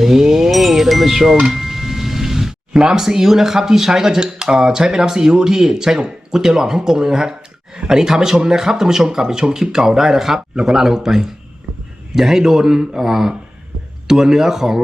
นี่ท่านผู้ชม น้ำซีอิ๊วนะครับ ที่ใช้ก็จะใช้เป็นน้ำซีอิ๊วที่ใช้กับก๋วยเตี๋ยวหลอดฮ่องกงเลยนะฮะอันนี้ทำให้ชมนะครับท่านผู้ชมกลับไปชมคลิปเก่าได้นะครับ เราก็ราดลงไป อย่าให้โดนตัวเนื้อของ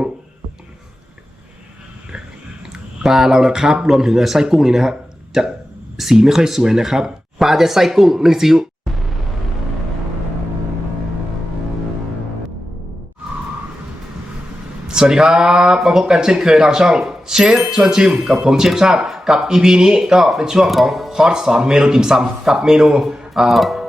ปลาเรานะครับ รวมถึงไส้กุ้งนี่นะฮะจะสีไม่ค่อยสวยนะครับ ปลาจะไส้กุ้งนึ่งซีอิ๊ว สวัสดีครับ มาพบกันเช่นเคยทางช่องเชฟชวนชิม กับผมเชฟชาติกับ EP นี้ก็เป็นช่วงของคอร์สสอนเมนูติ่มซำกับเมนู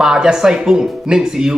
ปลายัดไส้กุ้งนึ่งซีอิ๊ว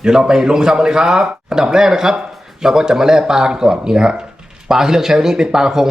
เดี๋ยวเราไปลงมือทำกันเลยครับ อันดับแรกนะครับ เราก็จะมาแล่ปลากันก่อนนี่นะฮะปลาที่เลือกใช้วันนี้เป็นปลากระพง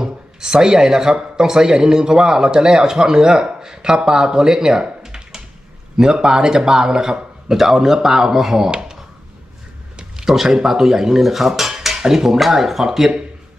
ไซส์ใหญ่นะครับ ต้องไซส์ใหญ่นิดนึงเพราะว่าเราจะแล่เอาเฉพาะเนื้อ ถ้าปลาตัวเล็กเนี่ย เนื้อปลาเนี่ยจะบางนะครับ เราจะเอาเนื้อปลาออกมาห่อต้องใช้ปลาตัวใหญ่นิดนึงนะครับ อันนี้ผมได้ขอดเกล็ด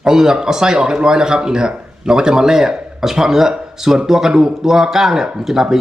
เอาเหงือกเอาไส้ออกเรียบร้อยนะครับนี่นะฮะเราก็จะมาแล่เอาเฉพาะเนื้อ ส่วนตัวกระดูกตัวก้างเนี่ย ผมจะนำไป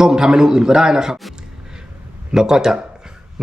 ต้มทำเมนูอื่นก็ได้นะครับ เราก็จะ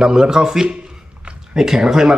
นำเนื้อไปเข้าฟิตให้แข็งแล้วค่อยมา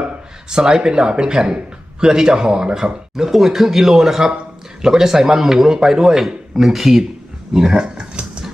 สไลด์เป็นอ่าเป็นแผ่นเพื่อที่จะห่อนะครับ เนื้อกุ้งอีกครึ่งกิโลนะครับ เราก็จะใส่มันหมูลงไปด้วยหนึ่งขีดนี่นะฮะ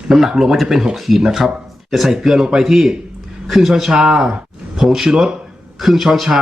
น้ำหนักรวมก็จะเป็นหกขีดนะครับ จะใส่เกลือลงไปที่ครึ่งช้อนชา ผงชูรสครึ่งช้อนชา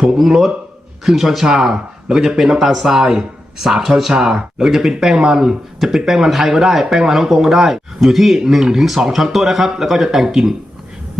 ผงปรุงรสครึ่งช้อนชา แล้วก็จะเป็นน้ำตาลทรายสามช้อนชา แล้วก็จะเป็นแป้งมัน จะเป็นแป้งมันไทยก็ได้ แป้งมันฮ่องกงก็ได้ อยู่ที่1นถึงสช้อนโต๊ะนะครับ แล้วก็จะแต่งกลิ่น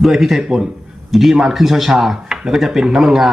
ด้วยพริกไทยป่น อยู่ที่มาณครึ่งช้อนชา แล้วก็จะเป็นน้ำมันงา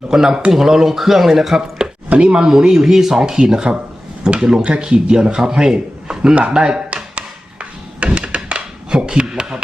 แล้วก็นำกุ้งของเราลงเครื่องเลยนะครับ อันนี้มันหมูนี่อยู่ที่ 2 ขีดนะครับ ผมจะลงแค่ขีดเดียวนะครับ ให้น้ำหนักได้ 6 ขีดนะครับ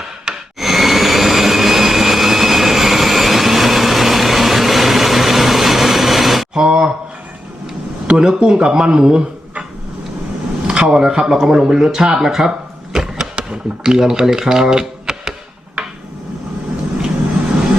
พอ ตัวเนื้อกุ้งกับมันหมู เข้ากันนะครับ เราก็มาลงเป็นรสชาตินะครับเป็นเกลือลงไปเลยครับ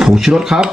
ผงชูรสครับ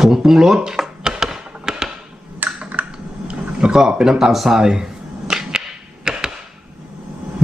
ผงปรุงรสแล้วก็เป็นน้ำตาลทราย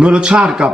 นวดรสชาติกับ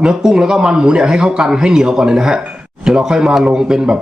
เนื้อกุ้งแล้วก็มันหมูเนี่ยให้เข้ากันให้เหนียวก่อนเลยนะฮะเดี๋ยวเราค่อยมาลงเป็นแบบ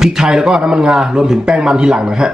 พริกไทยแล้วก็น้ำมันงารวมถึงแป้งมันทีหลังนะฮะ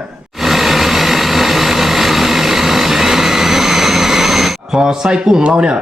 พอไส้กุ้งของเราเนี่ย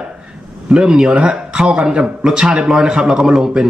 เริ่มเหนียวนะฮะเข้ากันกับรสชาติเรียบร้อยนะครับ เราก็มาลงเป็น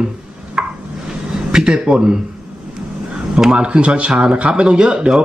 พริกไทยป่นประมาณครึ่งช้อนชานะครับ ไม่ต้องเยอะเดี๋ยว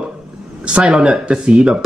ไส้เราเนี่ยจะสีแบบ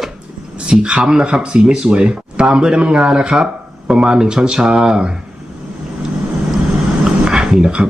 สีค้ำนะครับ สีไม่สวย ตามด้วยน้ำมันงานะครับ ประมาณหนึ่งช้อนชาอะนี่นะครับ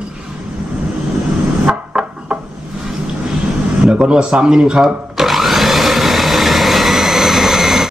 แล้วก็นวดซ้ำนิดนึงครับ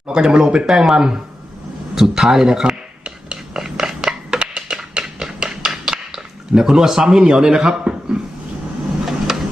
เราก็จะมาลงเป็นแป้งมัน สุดท้ายเลยนะครับ แล้วก็นวดซ้ำให้เหนียวเลยนะครับ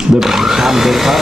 โดยแบบชามเลยครับ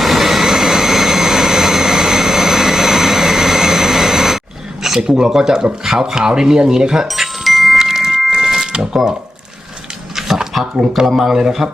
ใส่กุ้งเราก็จะแบบขาวๆได้เนียนๆอย่างนี้นะครับแล้วก็ตัดพักลงกระมังเลยนะครับ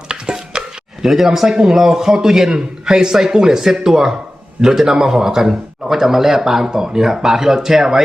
ดี๋ยวเราจะนำไส้กุ้งเราเข้าตู้เย็นให้ไส้กุ้งเนี่ยเซ็ตตัวเดี๋ยวจะนำมาห่อกัน เราก็จะมาแล่ปลาต่อนี่นะฮะปลาที่เราแช่ไว้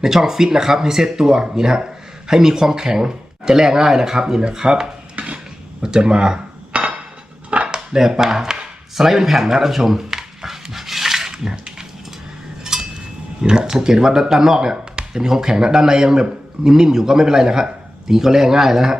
ในช่องฟิตนะครับให้เซ็ตตัวนี่นะฮะให้มีความแข็งจะแล่ง่ายนะครับนี่นะครับเราจะมาแล่ปลาสไลด์เป็นแผ่นนะท่านผู้ชมนี่นะสังเกตว่าด้านนอกเนี่ยจะมีความแข็งนะด้านในยังแบบนิ่มๆอยู่ก็ไม่เป็นไรนะครับทีนี้ก็แล่ง่ายแล้วฮะ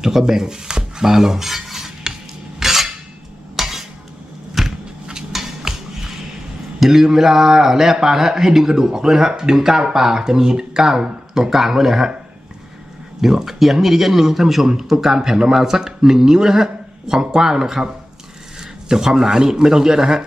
แล้วก็แบ่งปลาเร อย่าลืมเวลาแล่ปลานะฮะให้ดึงกระดูกออกด้วยนะฮะดึงก้างปลาจะมีก้างตรงกลางด้วยนะฮะดึงออกเอียงนี่ได้เยอะนิดนึงท่านผู้ชมต้องการแผ่นประมาณสักหนึ่งนิ้วนะฮะความกว้างนะครับ แต่ความหนานี่ไม่ต้องเยอะนะฮะ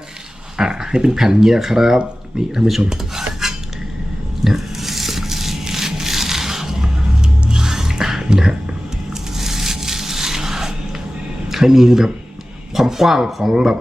อ่าให้เป็นแผ่นอย่างนี้นะครับนี่ท่านผู้ชมนะนี่นะฮะให้มีแบบความกว้างของแบบ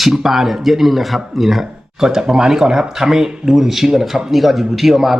ชิ้นปลาเนี่ยเยอะนิดนึงนะครับ นี่นะฮะ ก็จะประมาณนี้ก่อนนะครับทำให้ดูหนึ่งชิ้นก่อนนะครับ นี่ก็อยู่ที่ประมาณ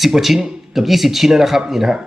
สิบกว่าชิ้นเกือบยี่สิบชิ้นแล้วนะครับนี่นะฮะ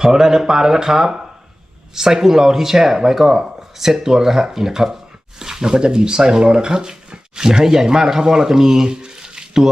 พอเราได้เนื้อปลาแล้วนะครับไส้กุ้งเราที่แช่ไว้ก็เซตตัวแล้วฮะนี่นะครับ เราก็จะบีบไส้ของเรานะครับ อย่าให้ใหญ่มากนะครับเพราะเราจะมีตัว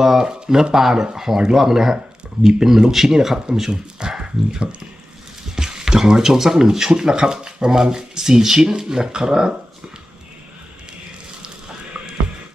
เนื้อปลาเนี่ยห่ออีกรอบนึงนะฮะบีบเป็นเหมือนลูกชิ้นนี่นะครับท่านผู้ชมนี่ครับ จะห่อให้ชมสักหนึ่งชุดนะครับ ประมาณสี่ชิ้นนะครับ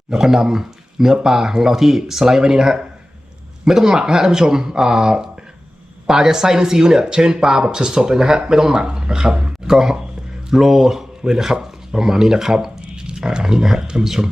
แล้วก็นำ เนื้อปลาของเราที่สไลด์ไว้นี่นะฮะไม่ต้องหมักนะฮะท่านผู้ชมปลาจะไส้น้ำซีอิ๊วเนี่ยใช้เป็นปลาแบบสดๆเลยนะฮะไม่ต้องหมักนะครับ ก็โลเลยนะครับ ประมาณนี้นะครับอ่านี่นะฮะท่านผู้ชม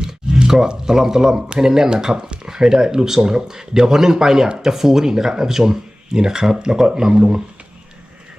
ก็ตะล่อมตะล่อมให้แน่นๆนะครับ ให้ได้รูปทรงครับ เดี๋ยวพอนึ่งไปเนี่ยจะฟูขึ้นอีกนะครับท่านผู้ชมนี่นะครับ แล้วก็นำลง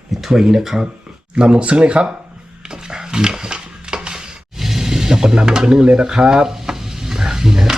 ในถ้วยนี้นะครับนำลงซึ้งเลยครับนี่ครับแล้วก็นำลงไปนึ่งเลยนะครับนี่นะฮะ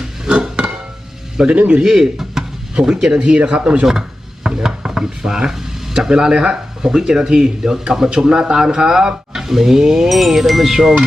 เราจะนึ่งอยู่ที่หกถึงเจ็นาทีนะครับท่านผู้ชมนี่นะปิดฝาจับเวลาเลยฮะหกถึงเจ็นาที เดี๋ยวกลับมาชมหน้าตาครับนี่ท่านผู้ชม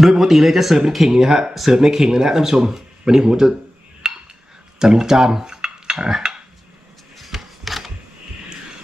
โดยปกติเลยจะเสิร์ฟเป็นเข่งนะฮะเสิร์ฟในเข่งเลยนะท่านผู้ชม วันนี้ผมจะจัดลงจาน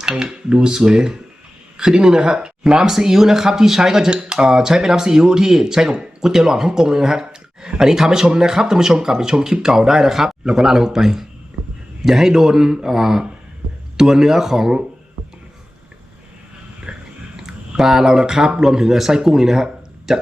ให้ดูสวยขึ้นนิดนึงนะฮะน้ำซีอิ๊วนะครับที่ใช้ก็จะใช้เป็นน้ำซีอิ๊วที่ใช้กับก๋วยเตี๋ยวหลอดฮ่องกงเลยนะฮะ อันนี้ทำให้ชมนะครับท่านผู้ชมกลับไปชมคลิปเก่าได้นะครับแล้วก็ราดลงไป อย่าให้โดนตัวเนื้อของปลาเรานะครับ รวมถึงไส้กุ้งนี่นะฮะจะ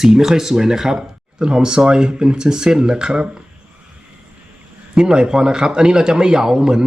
สีไม่ค่อยสวยนะครับ ต้นหอมซอยเป็นเส้นๆนะครับ นิดหน่อยพอนะครับ อันนี้เราจะไม่เหยาเหมือน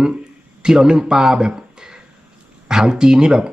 ที่เรานึ่งปลาแบบอาหารจีนที่แบบ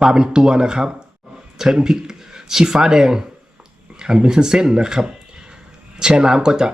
ปลาเป็นตัวนะครับ ใช้เป็นพริกชี้ฟ้าแดงหั่นเป็นเส้นๆนะครับ แช่น้ำก็จะ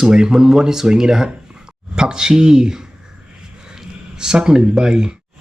สวยๆม้วนๆที่สวยอย่างนี้นะฮะผักชีสักหนึ่งใบ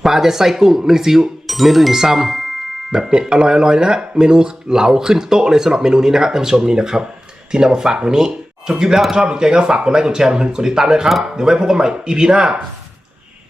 ปลาจะไส้กุ้งนึ่งซีอิ๊วเมนูหนึ่งซ้ำแบบนี้อร่อยๆนะฮะเมนูเหลาขึ้นโต๊ะเลยสำหรับเมนูนี้นะครับท่านผู้ชมนี่นะครับ ที่นำมาฝากวันนี้จบคลิปแล้วชอบถูกใจก็ฝากกดไลค์กดแชร์กดติดตามด้วยครับ เดี๋ยวไว้พบกันใหม่ EP หน้า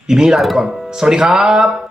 อีพีนี้ลาไปก่อน สวัสดีครับ